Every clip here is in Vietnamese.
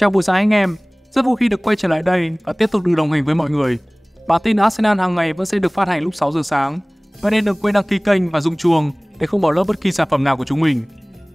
Chào buổi sáng anh em, rất vui khi được quay trở lại đây và tiếp tục được đồng hành với mọi người. Bản tin Arsenal hàng ngày vẫn sẽ được phát hành lúc 6 giờ sáng. Và nên đừng quên đăng ký kênh và rung chuông để không bỏ lỡ bất kỳ sản phẩm nào của chúng mình.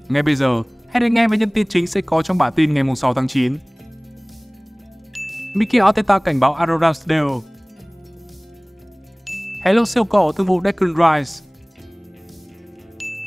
Ngay bây giờ, hãy đến nghe về những tin chính sẽ có trong bản tin ngày 6 tháng 9. Mikel Arteta cảnh báo Aaron Ramsdale Hello siêu cỏ thương vụ Declan Rice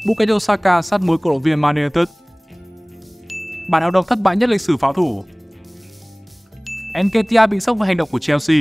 Bukayo Saka sát mối cổ động viên Man United Bản hợp đồng thất bại nhất lịch sử pháo thủ? Nketiah bị sốc với hành động của Chelsea.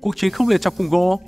Cuộc chiến không liệt trong cùng gỗ.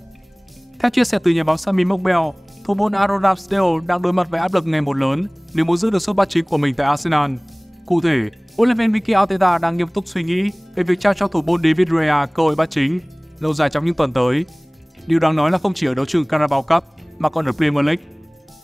Theo chia sẻ từ nhà báo Sami Mokbel, thủ môn Aaron Ramsdale đang đối mặt với áp lực ngày một lớn nếu muốn giữ được suất bắt chính của mình tại Arsenal. Cụ thể, huấn luyện viên Mikel Arteta đang nghiêm túc suy nghĩ về việc trao cho thủ môn David Raya cơ hội bắt chính lâu dài trong những tuần tới. Điều đáng nói là không chỉ ở đấu trường Carabao Cup mà còn ở Premier League.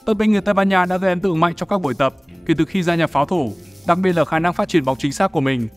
Tân binh người Tây Ban Nha đã gây ấn tượng mạnh trong các buổi tập kể từ khi gia nhập pháo thủ, đặc biệt là khả năng phát triển bóng chính xác của mình.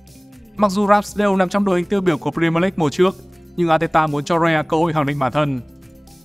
Mặc dù Ramsdale nằm trong đội hình tiêu biểu của Premier League mùa trước, nhưng Arteta muốn cho Raya cơ hội khẳng định bản thân.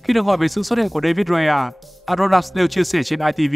Khi được hỏi về sự xuất hiện của David Raya, Aaron Ramsdale chia sẻ trên ITV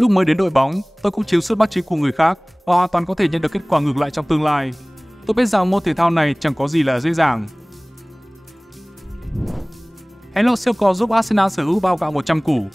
Lúc mới đến đội bóng, tôi cũng chiếu suốt bắt trí của người khác và hoàn toàn có thể nhận được kết quả ngược lại trong tương lai. Tôi biết rằng môn thể thao này chẳng có gì là dễ dàng. Hello siêu cò giúp Arsenal sở hữu bao gạo 100 củ.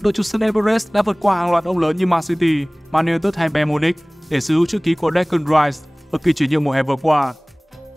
Đội chủ sân Everest đã vượt qua hàng loạt ông lớn như Man City, Man United hay Bayern Munich để sở hữu chữ ký của Declan Rice ở kỳ chuyển nhượng mùa hè vừa qua.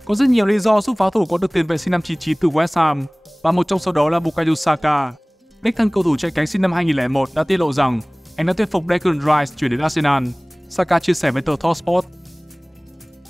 Có rất nhiều lý do giúp pháo thủ có được tiền vệ sinh năm 99 từ West Ham và một trong số đó là Bukayo Saka. Đích thân cầu thủ chạy cánh sinh năm 2001 đã tiết lộ rằng anh đã thuyết phục Declan Rice chuyển đến Arsenal. Saka chia sẻ với tờ Talksport.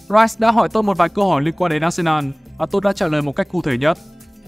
Rice đã hỏi tôi một vài câu hỏi liên quan đến Arsenal và tôi đã trả lời một cách cụ thể nhất.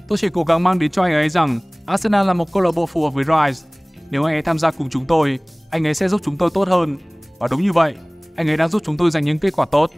Tôi chỉ cố gắng mang đến cho anh ấy rằng Arsenal là một câu lạc bộ phù hợp với Rice. Nếu anh ấy tham gia cùng chúng tôi, anh ấy sẽ giúp chúng tôi tốt hơn. Và đúng như vậy, anh ấy đang giúp chúng tôi giành những kết quả tốt.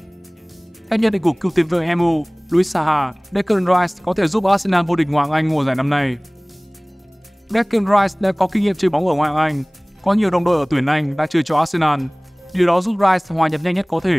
Theo nhận định của cựu tiền vệ MU, Luis Saha, Declan Rice có thể giúp Arsenal vô địch Ngoại hạng Anh mùa giải năm nay. Declan Rice đã có kinh nghiệm chơi bóng ở Ngoại hạng Anh có nhiều đồng đội ở tuyển Anh đã chơi cho Arsenal. Điều đó giúp Rice hòa nhập nhanh nhất có thể.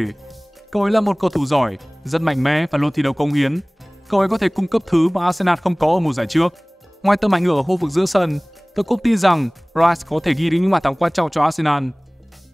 Cậu ấy là một cầu thủ giỏi, rất mạnh mẽ và luôn thi đấu công hiến. Cậu ấy có thể cung cấp thứ mà Arsenal không có ở mùa giải trước. Ngoài tầm ảnh hưởng ở khu vực giữa sân, tôi cũng tin rằng Rice có thể ghi đến những bàn thắng quan trọng cho Arsenal.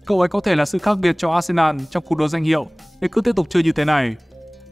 Cậu ấy có thể là sự khác biệt cho Arsenal trong cuộc đua danh hiệu nếu cứ tiếp tục chơi như thế này.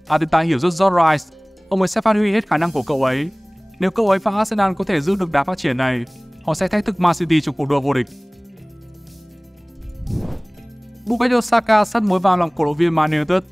Arteta hiểu rất rõ Rice, ông ấy sẽ phát huy hết khả năng của cậu ấy. Nếu cậu ấy và Arsenal có thể giữ được đà phát triển này, họ sẽ thách thức Man City trong cuộc đua vô địch. Bukayo Saka sắt mối vào lòng cổ động viên Man United.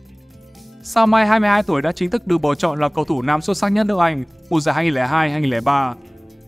Sao Mai 22 tuổi đã chính thức được bầu chọn là cầu thủ nam xuất sắc nhất nước Anh mùa giải 2002-2003.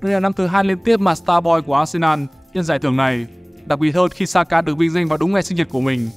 Đây là năm thứ hai liên tiếp mà Starboy của Arsenal nhận giải thưởng này, đặc biệt hơn khi Saka được vinh danh vào đúng ngày sinh nhật của mình.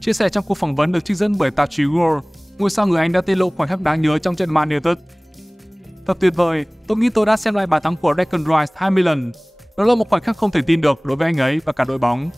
Chia sẻ trong cuộc phỏng vấn được trích dẫn bởi tạp chí World, ngôi sao người Anh đã tiết lộ khoảnh khắc đáng nhớ trong trận Man United. Thật tuyệt vời, tôi nghĩ tôi đã xem lại bàn thắng của Declan Rice 20 lần. Đó là một khoảnh khắc không thể tin được đối với anh ấy và cả đội bóng.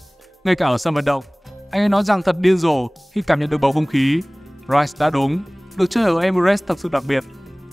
Ngay cả ở sân vận động, anh ấy nói rằng thật điên rồ khi cảm nhận được bầu không khí. Rice đã đúng, được chơi ở Emirates thật sự đặc biệt.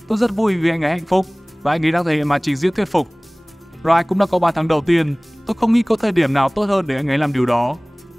Tôi rất vui vì anh ấy hạnh phúc và anh ấy đang thể hiện màn trình diễn thuyết phục. Rice cũng đã có bàn thắng đầu tiên, tôi không nghĩ có thời điểm nào tốt hơn để anh ấy làm điều đó.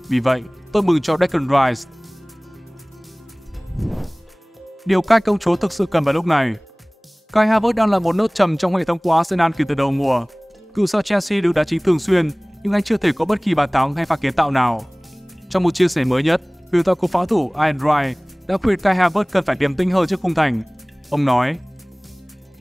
Vì vậy, tôi mừng cho Declan Rice. Điều cai công chúa thực sự cần vào lúc này. Kai Havertz đang là một nốt trầm trong hệ thống của Arsenal kể từ đầu mùa. Cựu sao Chelsea được đá chính thường xuyên, nhưng anh chưa thể có bất kỳ bàn thắng hay pha kiến tạo nào. Trong một chia sẻ mới nhất, cựu tàu của pháo thủ Ian Wright đã khuyên Kai Havertz cần phải điềm tĩnh hơn trước khung thành. Ông nói,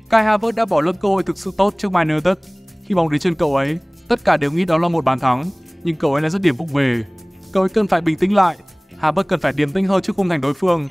Kai Havertz đã bỏ lỡ cơ hội thực sự tốt trước Man United. Khi bóng đến chân cậu ấy, tất cả đều nghĩ đó là một bàn thắng, nhưng cậu ấy lại rất điểm vụng về. Cậu ấy cần phải bình tĩnh lại, Havertz cần phải điềm tĩnh hơn trước khung thành đối phương.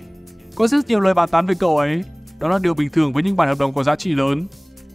Có rất nhiều lời bàn tán về cậu ấy, đó là điều bình thường với những bản hợp đồng có giá trị lớn.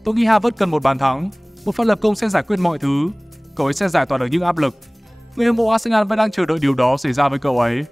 Tôi nghĩ Havertz cần một bàn thắng, một pha lập công sẽ giải quyết mọi thứ. Cậu ấy sẽ giải tỏa được những áp lực Người hâm mộ Arsenal vẫn đang chờ đợi điều đó xảy ra với cậu ấy.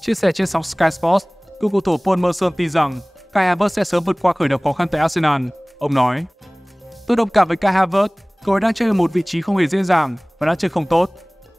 Chia sẻ trên sóng Sky Sports, cựu cầu thủ Paul Merson tin rằng Kai Havertz sẽ sớm vượt qua khởi đầu khó khăn tại Arsenal. Ông nói, Tôi đồng cảm với Kai Havertz, cậu ấy đang chơi ở một vị trí không hề dễ dàng và đã chơi không tốt.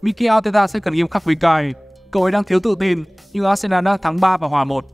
Mikel Arteta sẽ cần nghiêm khắc với Kai. Cậu ấy đang thiếu tự tin, nhưng Arsenal đã thắng 3 và hòa 1.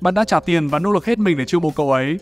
Bạn đã trả tiền và nỗ lực hết mình để chiêu mộ cậu ấy.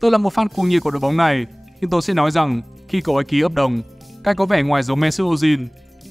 Tôi là một fan cuồng nhiệt của đội bóng này, nhưng tôi sẽ nói rằng khi cậu ấy ký hợp đồng, cái có vẻ ngoài giống Mesut Ozil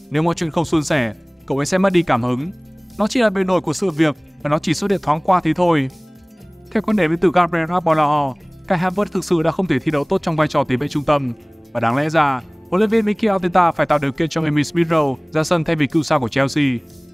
nếu mọi chuyện không suôn sẻ, cậu ấy sẽ mất đi cảm hứng. Nó chỉ là bề nổi của sự việc và nó chỉ xuất hiện thoáng qua thế thôi. Theo quan điểm đến từ Gabriel Rapolao, Kai Havertz thực sự đã không thể thi đấu tốt trong vai trò tiền vệ trung tâm và đáng lẽ ra huấn luyện viên Mikel Arteta phải tạo điều kiện cho Emil Smith Rowe ra sân thay vì cựu sao của Chelsea.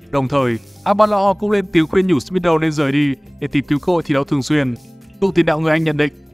Đồng thời, Arbalao cũng lên tiếng khuyên nhủ Smith Rowe nên rời đi để tìm kiếm cơ hội thi đấu thường xuyên. Cựu tiền đạo người Anh nhận định.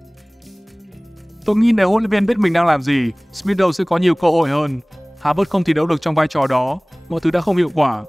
Tôi nghĩ nếu huấn luyện viên biết mình đang làm gì, Smithrow sẽ có nhiều cơ hội hơn. Havertz không thi đấu được trong vai trò đó, mọi thứ đã không hiệu quả.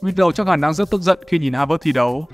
Smithrow chắc hẳn đang rất tức giận khi nhìn Havertz thi đấu.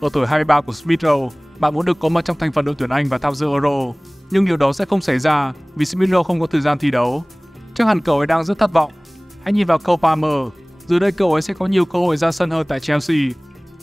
Ở tuổi 23 của Smithrow, bạn muốn được có mặt trong thành phần đội tuyển Anh và tham dự Euro, nhưng điều đó sẽ không xảy ra vì Smithrow không có thời gian thi đấu. Chắc hẳn cậu ấy đang rất thất vọng. Hãy nhìn vào Cole Palmer, dưới đây cậu ấy sẽ có nhiều cơ hội ra sân hơn tại Chelsea.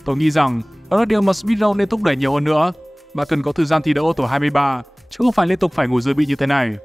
Tôi nghĩ rằng đó là điều mà Smithrow nên thúc đẩy nhiều hơn nữa. Bạn cần có thời gian thi đấu ở tuổi 23, chứ không phải liên tục phải ngồi dưới bị như thế này.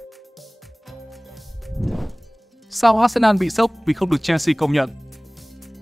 Sao Arsenal bị sốc vì không được Chelsea công nhận?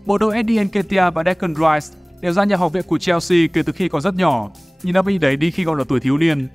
Bộ đôi Eddie Nketiah và Declan Rice đều gia nhập học viện của Chelsea kể từ khi còn rất nhỏ, nhưng đã bị đẩy đi khi còn ở tuổi thiếu niên.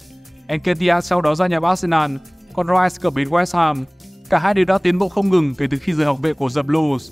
Nketiah sau đó gia nhập Arsenal, còn Rice cập bến West Ham. Cả hai đều đã tiến bộ không ngừng kể từ khi rời học viện của The Blues.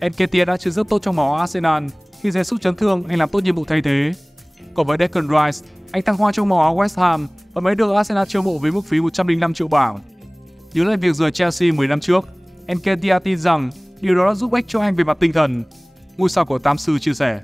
Nketiah đã chơi rất tốt trong máu Arsenal, khi Jesus chấn thương, anh làm tốt nhiệm vụ thay thế. Còn với Declan Rice, anh thăng hoa trong màu áo West Ham và mới được Arsenal chiêu mộ với mức phí 105 triệu bảng. Nhớ lại việc rời Chelsea 10 năm trước, Nketiah tin rằng điều đó đã giúp ích cho anh về mặt tinh thần. Ngôi sao của Tam Sư chia sẻ.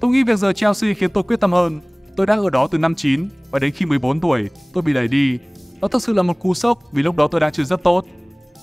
Tôi nghĩ việc rời Chelsea khiến tôi quyết tâm hơn. Tôi đã ở đó từ năm 9 và đến khi 14 tuổi, tôi bị đẩy đi. Đó thực sự là một cú sốc vì lúc đó tôi đang chơi rất tốt.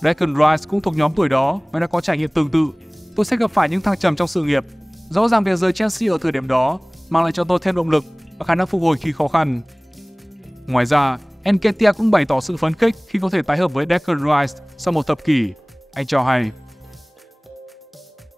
Declan Rice cũng thuộc nhóm tuổi đó và đã có trải nghiệm tương tự. Tôi sẽ gặp phải những thăng trầm trong sự nghiệp. Rõ ràng việc rời Chelsea ở thời điểm đó mang lại cho tôi thêm động lực và khả năng phục hồi khi khó khăn. Ngoài ra, Enketia cũng bày tỏ sự phấn khích khi có thể tái hợp với Declan Rice sau một thập kỷ. Anh cho hay.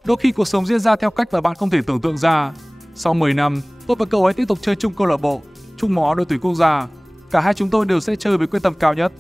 Đôi khi cuộc sống diễn ra theo cách mà bạn không thể tưởng tượng ra. Sau 10 năm, tôi và cậu ấy tiếp tục chơi chung câu lạc bộ, chung màu đội tuyển quốc gia. Cả hai chúng tôi đều sẽ chơi với quyết tâm cao nhất.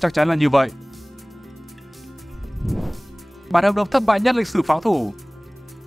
Chắc chắn là như vậy. Bản hợp đồng thất bại nhất lịch sử pháo thủ.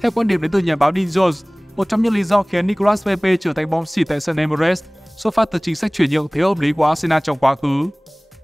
Theo quan điểm đến từ nhà báo Dean Jones, một trong những lý do khiến Nicolas Pepe trở thành bom xỉ tại sân Emirates xuất phát từ chính sách chuyển nhượng thiếu hợp lý của Arsenal trong quá khứ.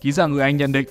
Ký giả người Anh nhận định.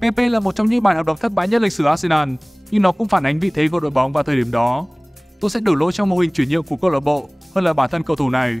Pepe là một trong những bản hợp đồng thất bại nhất lịch sử Arsenal, nhưng nó cũng phản ánh vị thế của đội bóng vào thời điểm đó. Tôi sẽ đổ lỗi trong mô hình chuyển nhượng của câu lạc bộ hơn là bản thân cầu thủ này.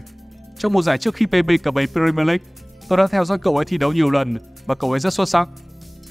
Trong mùa giải trước khi Pepe cập bến Premier League, tôi đã theo dõi cậu ấy thi đấu nhiều lần và cậu ấy rất xuất sắc.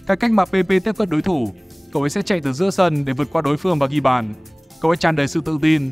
Cái cách mà Pepe tiếp cận đối thủ, cậu ấy sẽ chạy từ giữa sân để vượt qua đối phương và ghi bàn. Cậu ấy tràn đầy sự tự tin.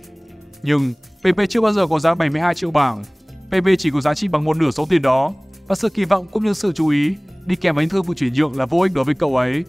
Nhưng PP chưa bao giờ có giá 72 triệu bảng. PP chỉ có giá trị bằng một nửa số tiền đó và sự kỳ vọng cũng như sự chú ý đi kèm với thương vụ chuyển nhượng là vô ích đối với cậu ấy.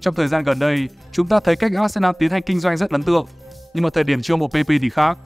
Trong thời gian gần đây, chúng ta thấy cách Arsenal tiến hành kinh doanh rất ấn tượng, nhưng mà thời điểm chưa một PP thì khác.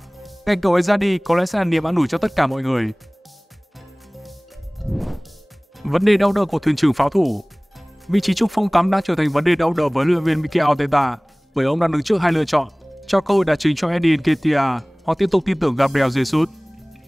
Cách cậu ấy ra đi có lẽ sẽ là niềm an ủi cho tất cả mọi người. Vấn đề đau đớn của thuyền trưởng pháo thủ Vị trí trung phong cắm đã trở thành vấn đề đau đớn với luyện viên Mikel Arteta bởi ông đang đứng trước hai lựa chọn cho cơ hội đá chính cho Eddie Nketiah hoặc tiếp tục tin tưởng Gabriel Jesus.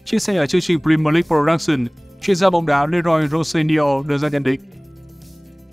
Chia sẻ ở chương trình Premier League Production, chuyên gia bóng đá Leroy Rosenio đưa ra nhận định.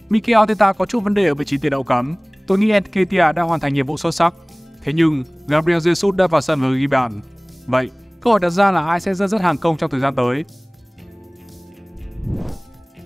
Mikel Arteta có chút vấn đề ở vị trí tiền đạo cắm. Tôi nghĩ Nketiah đã hoàn thành nhiệm vụ xuất sắc. Thế nhưng, Gabriel Jesus đã vào sân và ghi bàn. Vậy, câu hỏi đặt ra là ai sẽ rất rất hàng công trong thời gian tới?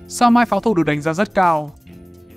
Sao mai pháo thủ được đánh giá rất cao?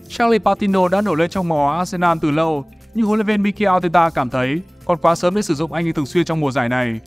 Charlie Patino đã nổi lên trong mò Arsenal từ lâu, nhưng huấn luyện viên Mikel Arteta cảm thấy còn quá sớm để sử dụng anh ấy thường xuyên trong mùa giải này.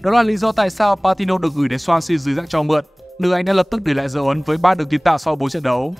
Đó là lý do tại sao Patino được gửi đến Swansea dưới dạng cho mượn, nơi anh đã lập tức để lại dấu ấn với ba đường kiến tạo sau 4 trận đấu.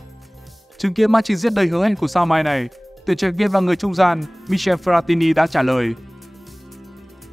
Chứng kiến màn trình diễn đầy hứa hẹn của sao mai này, tuyển trạch viên và người trung gian Michel Ferratini đã trả lời.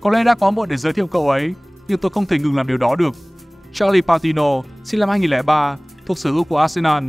Có lẽ đã có muộn để giới thiệu cậu ấy, nhưng tôi không thể ngừng làm điều đó được. Charlie Patino, sinh năm 2003, thuộc sở hữu của Arsenal.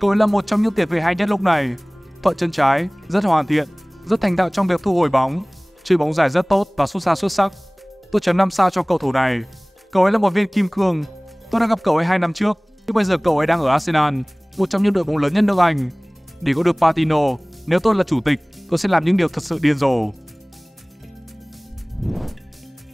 Cậu ấy là một trong những tiền vệ hay nhất lúc này. Thuận chân trái, rất hoàn thiện, rất thành thạo trong việc thu hồi bóng, chơi bóng dài rất tốt và xuất xa xuất sắc. Tôi chấm 5 sao cho cầu thủ này. Cậu ấy là một viên kim cương. Tôi đã gặp cậu ấy 2 năm trước, nhưng bây giờ cậu ấy đang ở Arsenal, một trong những đội bóng lớn nhất nước Anh. Để có được Patino, nếu tôi là chủ tịch, tôi sẽ làm những điều thật sự điên rồ.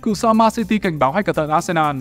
Cựu sao Man City cảnh báo hay cẩn thận Arsenal.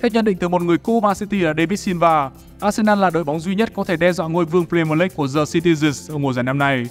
Theo nhận định từ một người cũ Man City là David Silva, Arsenal là đội bóng duy nhất có thể đe dọa ngôi vương Premier League của The Citizens ở mùa giải năm nay.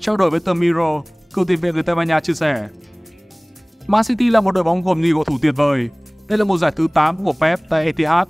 Trao đổi với tờ Mirror cựu tiền vệ người Tây Ban Nha chia sẻ. Man City là một đội bóng gồm nhiều cầu thủ tuyệt vời. Đây là một giải thứ 8 của Pep tại Etihad.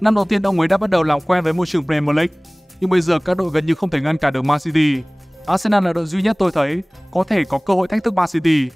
Năm đầu tiên ông ấy đã bắt đầu làm quen với môi trường Premier League, nhưng bây giờ các đội gần như không thể ngăn cản được Man City. Arsenal là đội duy nhất tôi thấy có thể có cơ hội thách thức Man City.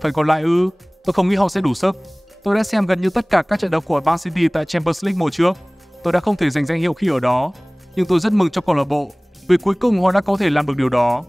phần còn lại ư? Tôi không nghĩ họ sẽ đủ sức. Tôi đã xem gần như tất cả các trận đấu của Man City tại Champions League mùa trước. Tôi đã không thể giành danh hiệu khi ở đó, nhưng tôi rất mừng cho câu lạc bộ vì cuối cùng họ đã có thể làm được điều đó.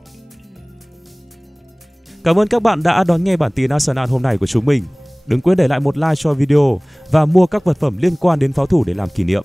Cảm ơn các bạn đã đón nghe bản tin Arsenal hôm nay của chúng mình. Đừng quên để lại một like cho video và mua các vật phẩm liên quan đến pháo thủ để làm kỷ niệm.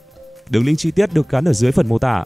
Đường link chi tiết được gắn ở dưới phần mô tả.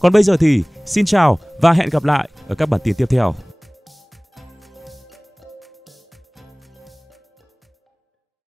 Còn bây giờ thì, xin chào và hẹn gặp lại ở các bản tin tiếp theo.